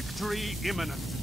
Victory imminent.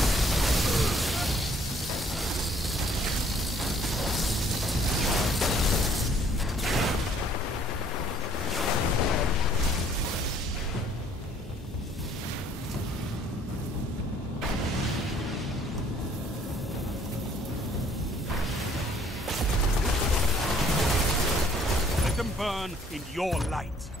Burn in your light.